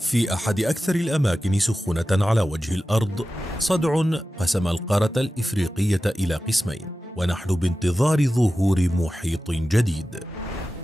في أحد أكثر الأماكن سخونة على وجه الأرض صدع قسم القارة الإفريقية إلى قسمين ونحن بانتظار ظهور محيط جديد.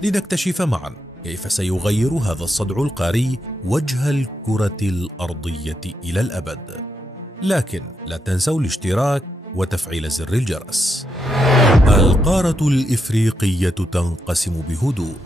لنكتشف معا كيف سيغير هذا الصدع القاري وجه الكرة الأرضية إلى الأبد. لكن لا تنسوا الاشتراك وتفعيل زر الجرس. القارة الإفريقية تنقسم بهدوء.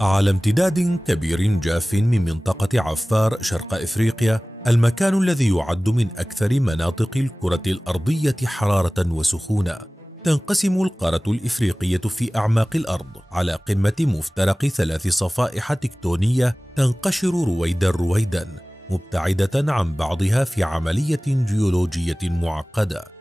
على امتداد كبير جاف من منطقة عفار شرق إفريقيا المكان الذي يعد من أكثر مناطق الكرة الأرضية حرارة وسخونة. تنقسم القارة الإفريقية في أعماق الأرض على قمة مفترق ثلاث صفائح تكتونية تنقشر رويدا رويدا مبتعدة عن بعضها في عملية جيولوجية معقدة.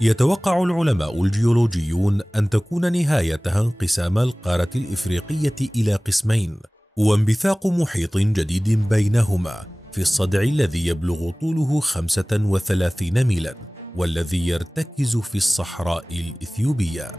يتوقع العلماء الجيولوجيون أن تكون نهايتها انقسام القارة الإفريقية إلى قسمين وانبثاق محيط جديد بينهما في الصدع الذي يبلغ طوله 35 ميلا والذي يرتكز في الصحراء الإثيوبية.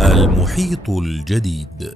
المحيط الجديد.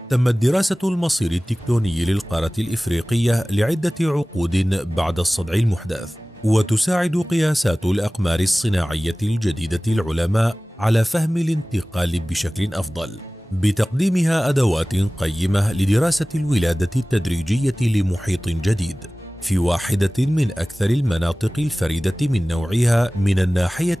تمت دراسة المصير التكتوني للقارة الإفريقية لعدة عقود بعد الصدع المحدث. وتساعد قياسات الأقمار الصناعية الجديدة العلماء على فهم الانتقال بشكل أفضل بتقديمها أدوات قيمة لدراسة الولادة التدريجية لمحيط جديد في واحدة من أكثر المناطق الفريدة من نوعها من الناحية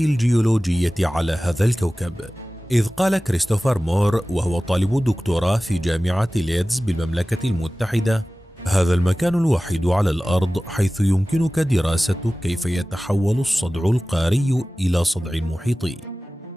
الجيولوجية على هذا الكوكب. إذ قال كريستوفر مور وهو طالب دكتوراه في جامعة ليدز بالمملكة المتحدة هذا المكان الوحيد على الأرض حيث يمكنك دراسة كيف يتحول الصدع القاري إلى صدع محيطي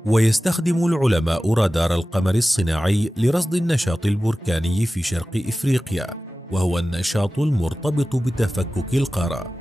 ويستخدم العلماء رادار القمر الصناعي لرصد النشاط البركاني في شرق إفريقيا وهو النشاط المرتبط بتفكك القارة.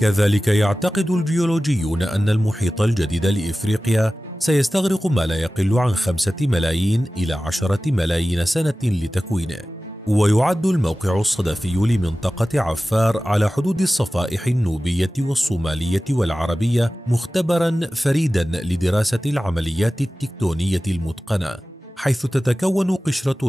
كذلك يعتقد الجيولوجيون أن المحيط الجديد لإفريقيا سيستغرق ما لا يقل عن خمسة ملايين إلى عشرة ملايين سنة لتكوينه. ويعد الموقع الصدفي لمنطقة عفار على حدود الصفائح النوبية والصومالية والعربية مختبرا فريدا لدراسة العمليات التكتونية المتقنة حيث تتكون قشرة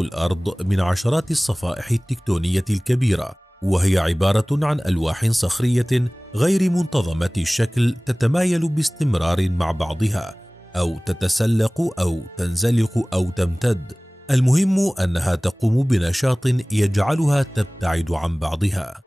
الأرض من عشرات الصفائح التكتونية الكبيرة وهي عبارة عن ألواح صخرية غير منتظمة الشكل تتمايل باستمرار مع بعضها أو تتسلق أو تنزلق أو تمتد. المهم أنها تقوم بنشاط يجعلها تبتعد عن بعضها.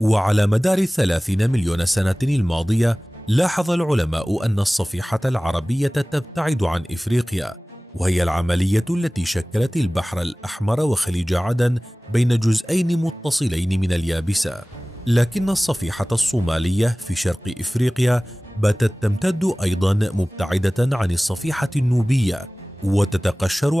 وعلى مدار الثلاثين مليون سنة الماضية لاحظ العلماء أن الصفيحة العربية تبتعد عن إفريقيا وهي العملية التي شكلت البحر الأحمر وخليج عدن بين جزئين متصلين من اليابسة. لكن الصفيحة الصومالية في شرق إفريقيا باتت تمتد أيضا مبتعدة عن الصفيحة النوبية وتتقشر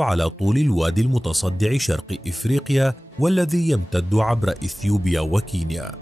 على طول الوادي المتصدع شرق إفريقيا والذي يمتد عبر إثيوبيا وكينيا.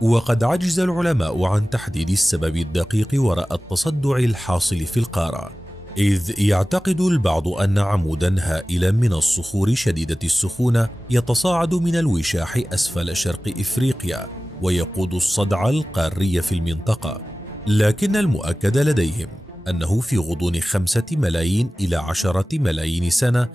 وقد عجز العلماء عن تحديد السبب الدقيق وراء التصدع الحاصل في القارة إذ يعتقد البعض أن عمودا هائلا من الصخور شديدة السخونة يتصاعد من الوشاح أسفل شرق إفريقيا ويقود الصدع القاري في المنطقة لكن المؤكد لديهم أنه في غضون خمسة ملايين إلى عشرة ملايين سنة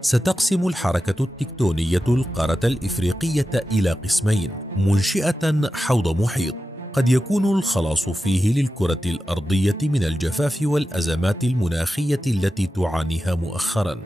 ستقسم الحركة التكتونية القارة الإفريقية إلى قسمين منشئة حوض محيط. قد يكون الخلاص فيه للكرة الأرضية من الجفاف والأزمات المناخية التي تعانيها مؤخرا.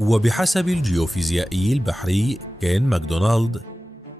وبحسب الجيوفيزيائي البحري كين ماكدونالد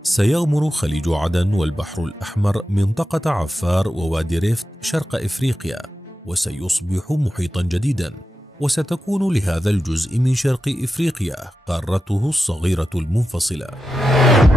سيغمر خليج عدن والبحر الأحمر منطقة عفار ووادي ريفت شرق إفريقيا. وسيصبح محيطا جديدا وستكون لهذا الجزء من شرق إفريقيا قارته الصغيرة المنفصلة.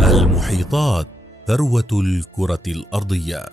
المحيطات ثروة الكرة الأرضية.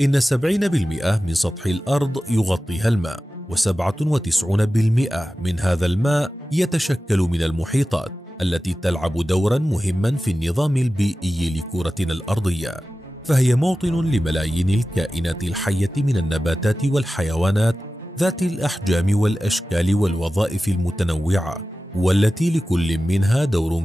إن 70% من سطح الأرض يغطيها الماء و97% من هذا الماء يتشكل من المحيطات التي تلعب دورا مهما في النظام البيئي لكرتنا الأرضية. فهي موطن لملايين الكائنات الحية من النباتات والحيوانات ذات الأحجام والأشكال والوظائف المتنوعة والتي لكل منها دور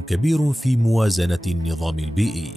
كبير في موازنة النظام البيئي.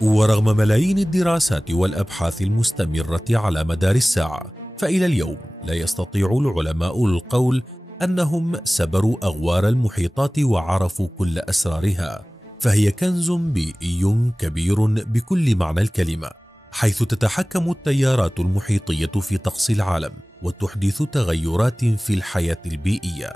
ورغم ملايين الدراسات والأبحاث المستمرة على مدار الساعة فإلى اليوم لا يستطيع العلماء القول أنهم سبروا أغوار المحيطات وعرفوا كل أسرارها. فهي كنز بيئي كبير بكل معنى الكلمة حيث تتحكم التيارات المحيطية في طقس العالم وتحدث تغيرات في الحياة البيئية.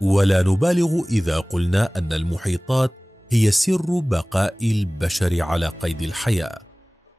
ولا نبالغ إذا قلنا أن المحيطات هي سر بقاء البشر على قيد الحياة.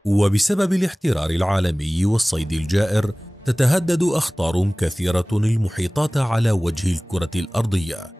وبسبب الاحترار العالمي والصيد الجائر تتهدد أخطار كثيرة المحيطات على وجه الكرة الأرضية.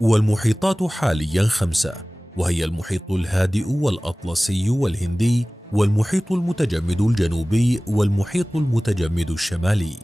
والمحيطات حاليا خمسة وهي المحيط الهادئ والأطلسي والهندي والمحيط المتجمد الجنوبي والمحيط المتجمد الشمالي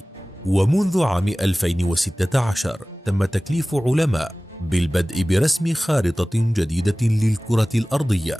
ومنذ عام 2016 تم تكليف علماء بالبدء برسم خارطة جديدة للكرة الأرضية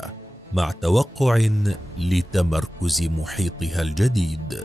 مع توقع لتمركز محيطها الجديد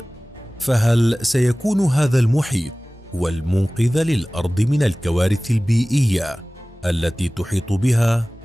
فهل سيكون هذا المحيط هو المنقذ للأرض من الكوارث البيئية التي تحيط بها؟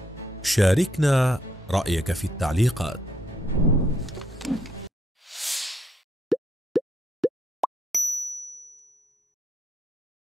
شاركنا رأيك في التعليقات.